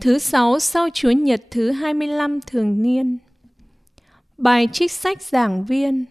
Thứ sáu, sau Chúa Nhật thứ 25 thường niên. Bài trích sách giảng viên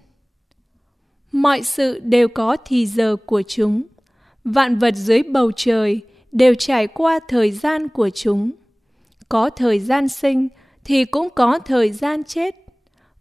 Mọi sự đều có thì giờ của chúng. Vạn vật dưới bầu trời đều trải qua thời gian của chúng. Có thời gian sinh thì cũng có thời gian chết.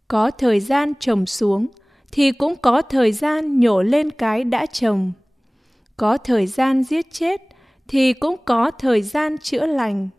Có thời gian trồng xuống thì cũng có thời gian nhổ lên cái đã trồng. Có thời gian giết chết thì cũng có thời gian chữa lành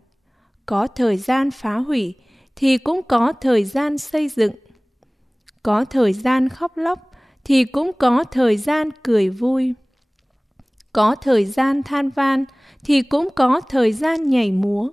có thời gian phá hủy thì cũng có thời gian xây dựng có thời gian khóc lóc thì cũng có thời gian cười vui có thời gian than van thì cũng có thời gian nhảy múa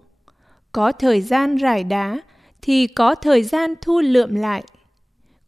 có thời gian rải đá thì có thời gian thu lượm lại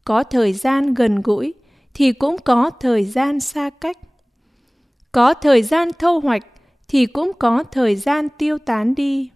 có thời gian gần gũi thì cũng có thời gian xa cách có thời gian thâu hoạch thì cũng có thời gian tiêu tán đi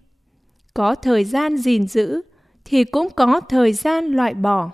có thời gian gìn giữ thì cũng có thời gian loại bỏ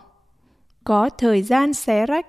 có thời gian xé rách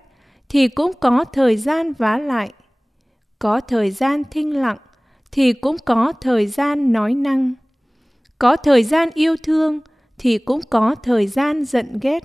thì cũng có thời gian vá lại có thời gian thinh lặng thì cũng có thời gian nói năng có thời gian yêu thương thì cũng có thời gian giận ghét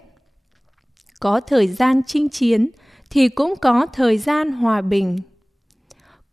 có thời gian chinh chiến thì cũng có thời gian hòa bình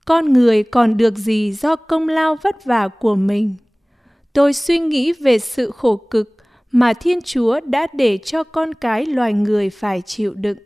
con người còn được gì do công lao vất vả của mình tôi suy nghĩ về sự khổ cực mà Thiên Chúa đã để cho con cái loài người phải chịu đựng.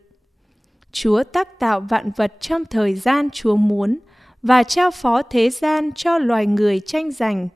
Chúa tác tạo vạn vật trong thời gian Chúa muốn và trao phó thế gian cho loài người tranh giành.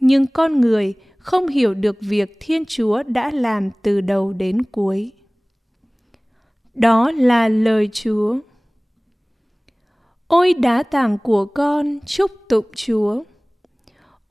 Nhưng con người không hiểu được việc Thiên Chúa đã làm từ đầu đến cuối. Đó là lời Chúa. Ôi đá tảng của con, chúc tụng Chúa.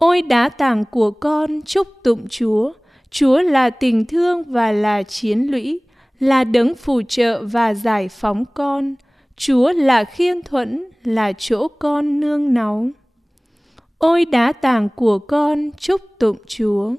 Ôi đá tảng của con chúc tụng Chúa. Chúa là tình thương và là chiến lũy, là đấng phù trợ và giải phóng con. Chúa là khiên thuẫn, là chỗ con nương náu. Ôi đá tảng của con chúc tụng Chúa.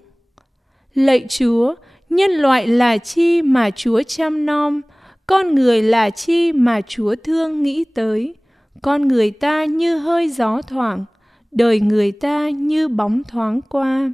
Lạy Chúa, nhân loại là chi mà Chúa chăm nom, con người là chi mà Chúa thương nghĩ tới. Con người ta như hơi gió thoảng, đời người ta như bóng thoáng qua.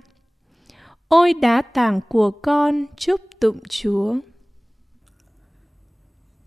Ôi đá tảng của con, chúc tụng Chúa.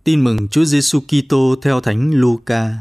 Tin mừng Chúa Giêsu Kitô theo Thánh Luca.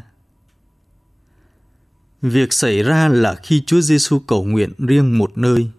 Việc xảy ra là khi Chúa Giêsu cầu nguyện riêng một nơi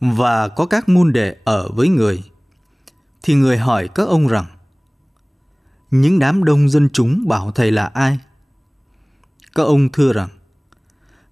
và có các môn đệ ở với người, thì người hỏi các ông rằng, những đám đông dân chúng bảo thầy là ai? Các ông thưa rằng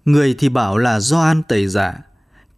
Người thì bảo là Gioan tẩy giả,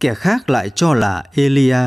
kẻ khác lại cho là Elia,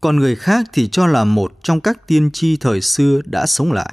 còn người khác thì cho là một trong các tiên tri thời xưa đã sống lại.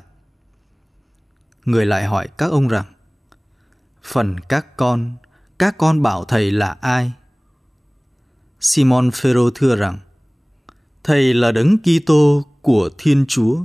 Người lại hỏi các ông rằng, phần các con, các con bảo thầy là ai? Simon Phêrô thưa rằng, thầy là đấng Kitô của Thiên Chúa.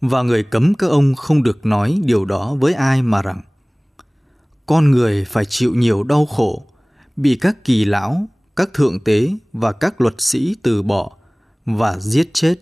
Và người cấm các ông không được nói điều đó với ai mà rằng con người phải chịu nhiều đau khổ, bị các kỳ lão, các thượng tế và các luật sĩ từ bỏ và giết chết,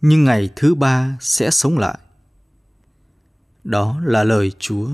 nhưng ngày thứ ba sẽ sống lại. Đó là lời Chúa.